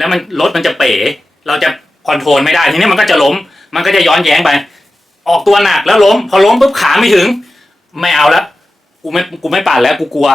แล้วมันรถมันจะเป๋ เราจะคอนโทรลไม่ได้ทีนี้มันก็จะล้ม มันก็จะย้อนแย้งไป ออกตัวหนักแล้วล้ม พอล้มปุ๊บขาไม่ถึง ไม่เอาแล้วกูไม่กูไม่ปั่นแล้วกูกลัว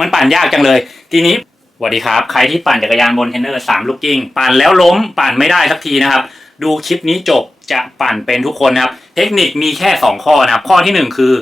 มันปั่นยากจังเลย ทีนี้สวัสดีครับ ใครที่ปั่นจักรยานบนเทนเนอร์สามลูกกิ้งปั่นแล้วล้มปั่นไม่ได้สักทีนะครับ ดูคลิปนี้จบจะปั่นเป็นทุกคนนะครับ เทคนิคมีแค่สองข้อนะครับ ข้อที่หนึ่งคือ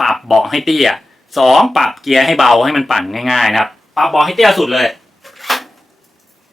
ปรับเบาะให้เตี้ยสองปรับเกียร์ให้เบาให้มันปั่นง่ายๆนะครับ ปรับเบาะให้เตี้ยสุดเลย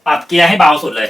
ปรับเกียร์ให้เบาสุดเลย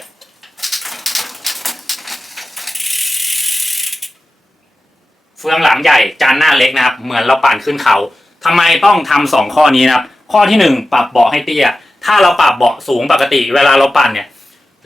เฟืองหลังใหญ่จานหน้าเล็กนะครับ เหมือนเราปั่นขึ้นเขาทำไมต้องทำสองข้อนี้นะครับ ข้อที่หนึ่งปรับเบาะให้เตี้ย ถ้าเราปรับเบาะสูงปกติ เวลาเราปั่นเนี่ย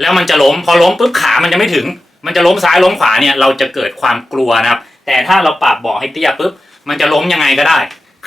แล้วมันจะล้มพอล้มปุ๊บขามันจะไม่ถึง มันจะล้มซ้ายล้มขวาเนี่ยเราจะเกิดความกลัวนะครับ แต่ถ้าเราปรับเบาะให้เตี้ยปุ๊บมันจะล้มยังไงก็ได้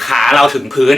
ขาเราถึงพื้น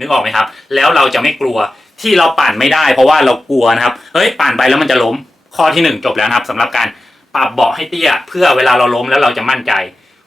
นึกออกไหมครับ แล้วเราจะไม่กลัว ที่เราปั่นไม่ได้เพราะว่าเรากลัวนะครับ เฮ้ยปั่นไปแล้วมันจะล้ม ข้อที่หนึ่งจบแล้วนะครับสำหรับการปรับเบาะให้เตี้ย เพื่อเวลาเราล้มแล้วเราจะมั่นใจ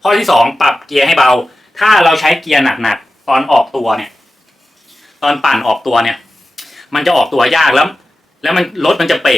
ข้อที่สองปรับเกียร์ให้เบา ถ้าเราใช้เกียร์หนักๆตอนออกตัวเนี่ย ตอนปั่นออกตัวเนี่ย มันจะออกตัวยากแล้ว แล้วมันรถมันจะเป๋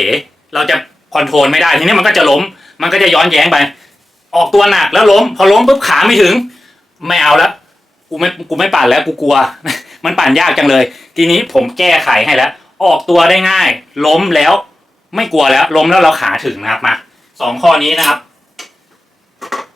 เราจะคอนโทรลไม่ได้ทีนี้มันก็จะล้ม มันก็จะย้อนแย้งไป ออกตัวหนักแล้วล้ม พอล้มปุ๊บขาไม่ถึง ไม่เอาแล้วกูไม่กูไม่ปั่นแล้วกูกลัว มันปั่นยากจังเลย ทีนี้ผมแก้ไขให้แล้ว ออกตัวได้ง่าย ล้มแล้ว ไม่กลัวแล้ว ล้มแล้วเราขาถึงนะครับมาสองข้อนี้นะครับ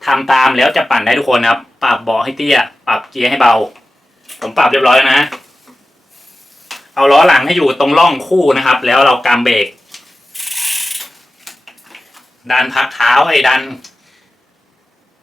ทำตามแล้วจะปั่นได้ทุกคนนะครับ ปรับเบาะให้เตี้ย ปรับเกียร์ให้เบา ผมปรับเรียบร้อยแล้วนะ เอาล้อหลังให้อยู่ตรงร่องคู่นะครับ แล้วเรากำเบรกดันพักเท้าไอ้ดัน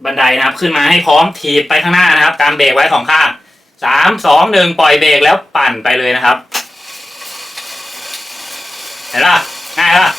บันไดนะครับ ขึ้นมาให้พร้อมถีบไปข้างหน้านะครับกำเบรกไว้สองข้าง สามสองหนึ่งปล่อยเบรกแล้วปั่นไปเลยนะครับ เห็นปะง่ายปะ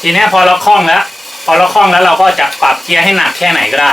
ทีนี้พอเราคล่องแล้ว พอเราคล่องแล้วเราก็จะปรับเกียร์ให้หนักแค่ไหนก็ได้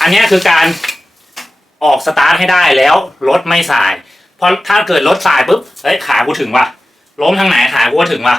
อันนี้คือการออกสตาร์ทให้ได้แล้วรถไม่สายพอถ้าเกิดรถสายปุ๊บเฮ้ยขากูถึงว่ะล้มทางไหนขากูก็ถึงว่ะ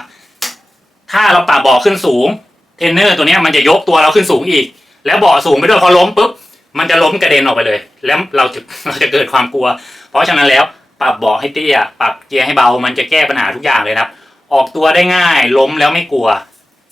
ถ้าเราปรับเบาะขึ้นสูง เทนเนอร์ตัวนี้มันจะยกตัวเราขึ้นสูงอีก แล้วเบาะสูงไปด้วยพอล้มปุ๊บ มันจะล้มกระเด็นออกไปเลย แล้วเราจะเราจะเกิดความกลัว เพราะฉะนั้นแล้วปรับเบาะให้เตี้ยปรับเกียร์ให้เบา มันจะแก้ปัญหาทุกอย่างเลยครับ ออกตัวได้ง่าย ล้มแล้วไม่กลัว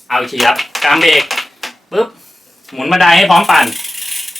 เอาอีกทีครับกามเบรกปุ๊บหมุนบันไดให้พร้อมปั่น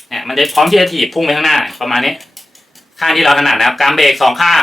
เนี่ยมันจะพร้อมที่จะถีบพุ่งไปข้างหน้า ประมาณนี้ ข้างที่เราถนัดนะครับกามเบรกสองข้าง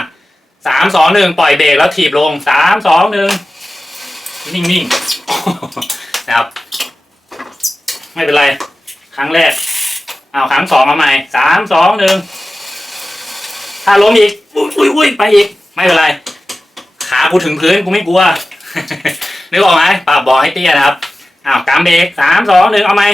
สามสองหนึ่งปล่อยเบรกแล้วถีบลงสามสองหนึ่งนิ่งๆนะครับ ไม่เป็นไร ครั้งแรก เอาครั้งสองเอาใหม่สามสองหนึ่งถ้าล้มอีกอุ้ยอุ้ยอุ้ยไปอีก ไม่เป็นไร ขากูถึงพื้นกูไม่กลัวนึกออกไหมปรับเบาะให้เตี้ยนะครับอ้าวกำเบรกสามสองหนึ่งเอาไหม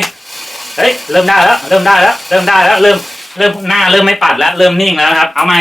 เฮ้ยเริ่มได้แล้ว เริ่มได้แล้ว เริ่มได้แล้ว เริ่มเริ่มหน้าเริ่มไม่ปัดแล้ว เริ่มนิ่งแล้วครับ เอาไหม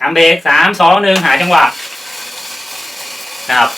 กำเบรกสามสองหนึ่งหาจังหวะนะครับ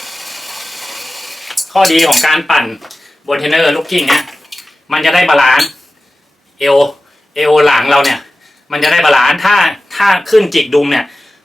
ข้อดีของการปั่นบนเทนเนอร์ลูกกิ้งเนี่ยมันจะได้บาลานซ์เอว เอวหลังเราเนี่ย มันจะได้บาลานซ์ถ้าถ้าขึ้นจิกดุมเนี่ย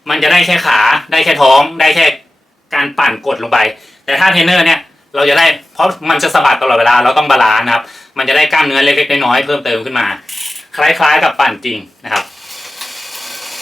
มันจะได้แค่ขาได้แค่ท้องได้แค่การปั่นกดลงไป แต่ถ้าเทรนเนอร์เนี่ยเราจะได้เพราะมันจะสะบัดตลอดเวลาเราต้องบาลานซ์นะครับ มันจะได้กล้ามเนื้อเล็กๆน้อยๆเพิ่มเติมขึ้นมา คล้ายๆกับปั่นจริงนะครับ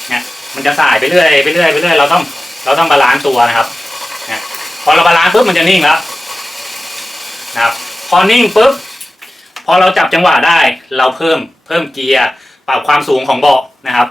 เนี่ยมันจะสายไปเรื่อยไปเรื่อยไปเรื่อยเราต้องเราต้องบาลานซ์ตัวนะครับเนี่ยพอเราบาลานซ์ปุ๊บมันจะนิ่งแล้วนะครับพอนิ่งปุ๊บพอเราจับจังหวะได้เราเพิ่ม พิ่มเกียร์ปรับความสูงของเบาะนะครับ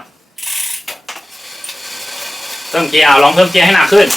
เพิ่มเกียร์ลองเพิ่มเกียร์ให้หนักขึ้น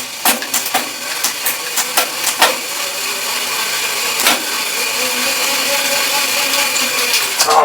โอ้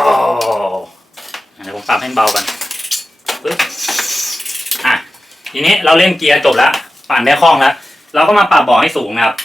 เดี๋ยวผมปรับให้เบากันปึ๊บอะทีนี้เราเล่นเกียร์จบแล้วปั่นได้คล่องแล้วเราก็มาปรับเบาะให้สูงนะครับ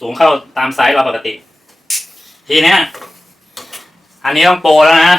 สูงเข้าตามไซส์เราปกติ ทีเนี้ย อันนี้ต้องโปรแล้วนะ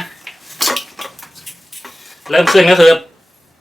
เริ่มขึ้นก็คือ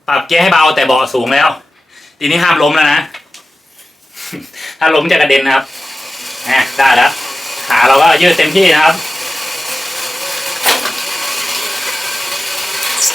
ปรับเกียร์ให้เบาแต่เบาะสูงแล้ว ทีนี้ห้ามล้มแล้วนะ ถ้าล้มจะกระเด็นนะครับแหมได้แล้ว ขาเราก็ยืดเต็มที่นะครับ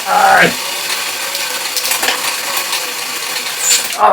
เอ้ยเอา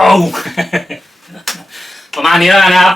ประมาณนี้แล้วนะครับ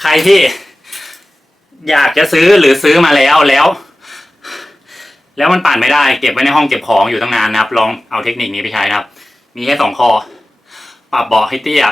ใครที่อยากจะซื้อหรือซื้อมาแล้วแล้ว แล้วมันปั่นไม่ได้เก็บไว้ในห้องเก็บของอยู่ตั้งนานนะครับ ลองเอาเทคนิคนี้ไปใช้นะครับ มีแค่สองข้อปรับเบาะให้เตี้ย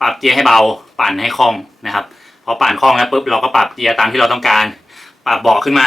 ปรับเกียร์ให้เบา ปั่นให้คล่องนะครับ พอปั่นคล่องแล้วปุ๊บเราก็ปรับเกียร์ตามที่เราต้องการ ปรับเบาะขึ้นมา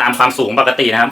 ตามความสูงปกตินะครับ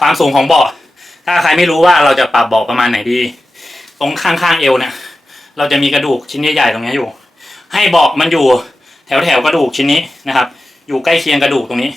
ความสูงของเบาะถ้าใครไม่รู้ว่าเราจะปรับเบาะประมาณไหนดี ตรงข้างๆเอวเนี่ย เราจะมีกระดูกชิ้นใหญ่ๆตรงนี้อยู่ ให้เบาะมันอยู่แถวแถวๆกระดูกชิ้นนี้นะครับ อยู่ใกล้เคียงกระดูกตรงนี้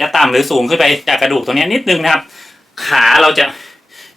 จะต่ำหรือสูงขึ้นไปจากกระดูกตรงนี้นิดนึงนะครับ ขาเราจะ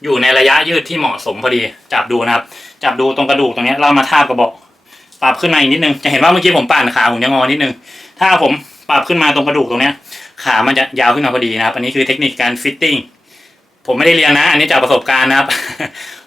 อยู่ในระยะยืดที่เหมาะสมพอดี จับดูนะครับ จับดูตรงกระดูกตรงนี้เรามาทาบกับเบาะปรับขึ้นมาอีกนิดนึงจะเห็นว่าเมื่อกี้ผมปั่นขาผมจะงอนิดนึงถ้าผมปรับขึ้นมาตรงกระดูกตรงนี้ขามันจะยาวขึ้นมาพอดีนะครับ อันนี้คือเทคนิคการฟิตติ้งผมไม่ได้เรียนนะ อันนี้จากประสบการณ์นะครับ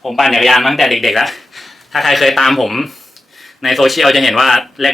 ผมปั่นจักรยานตั้งแต่เด็กๆแล้วถ้าใครเคยตามผมในโซเชียลจะเห็นว่า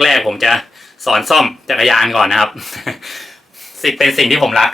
แรก ๆ ผมจะสอนซ่อมจักรยานก่อนนะครับ สิเป็นสิ่งที่ผมรัก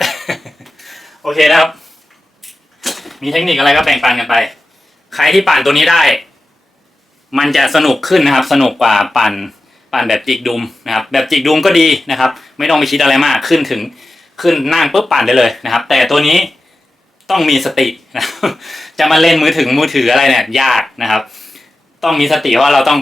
โอเคนะครับ มีเทคนิคอะไรก็แบ่งปันกันไป ใครที่ปั่นตัวนี้ได้ มันจะสนุกขึ้นนะครับ สนุกกว่าปั่นปั่นแบบจิกดุมนะครับ แบบจิกดุมก็ดีนะครับ ไม่ต้องไปคิดอะไรมากขึ้นถึงขึ้นนั่งปุ๊บปั่นได้เลยนะครับ แต่ตัวนี้ต้องมีสตินะจะมาเล่นมือถึงมือถืออะไรเนี่ยยากนะครับ ต้องมีสติว่าเราต้อง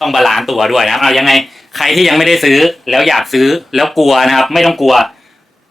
ต้องบาลานซ์ตัวด้วยนะครับเอายังไงใครที่ยังไม่ได้ซื้อแล้วอยากซื้อแล้วกลัวนะครับ ไม่ต้องกลัว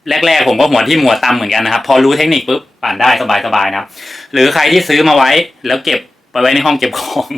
แรกๆผมก็หัวที่หัวตำเหมือนกันนะครับ พอรู้เทคนิคปุ๊บปั่นได้สบายๆนะครับ หรือใครที่ซื้อมาไว้ แล้วเก็บไปไว้ในห้องเก็บของ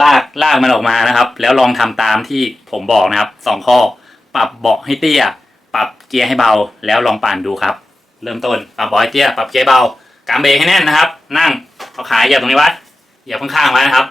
ลากลากมันออกมานะครับ แล้วลองทำตามที่ผมบอกนะครับสองข้อ ปรับเบาะให้เตี้ย ปรับเกียร์ให้เบา แล้วลองปั่นดูครับ เริ่มต้นปรับเบาะให้เตี้ย ปรับเกียร์เบากางเบรกให้แน่นนะครับ นั่งเอาขาเหยียบตรงนี้ไว้เหยียบข้างๆไว้นะครับ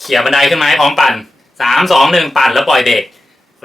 เขี่ยบันไดขึ้นมาให้พร้อมปั่นสามสองหนึ่งปั่นแล้วปล่อยเบรก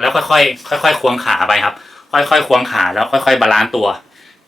แล้วค่อยๆค่อยๆควงขาไปครับ ค่อยๆควงขาแล้วค่อย ๆ บาลานซ์ตัว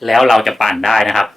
แล้วเราจะปั่นได้นะครับ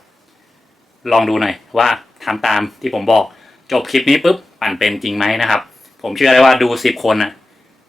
ลองดูหน่อยว่าทำตามที่ผมบอกจบคลิปนี้ปุ๊บปั่นเป็นจริงไหมนะครับ ผมเชื่อเลยว่าดูสิบคนนะ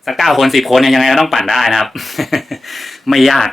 สักเก้าคนสิบคนเนี่ยยังไงก็ต้องปั่นได้นะครับ ไม่ยาก